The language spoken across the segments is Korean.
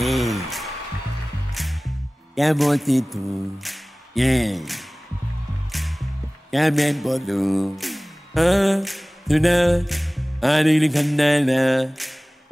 예. 야모티도 예. 야멤버도 아, 누나. 아내는 간다나.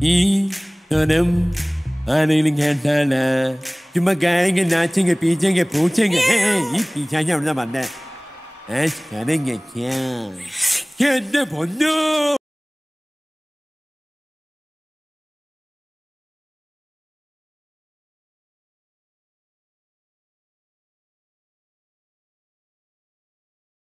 이, 너는 아내는 괜찮아 주먹가에게 나청에 비청에 보청에 예. 이 비차냐 올라 만나. 아, 잘한 게 캬. 걔내 본능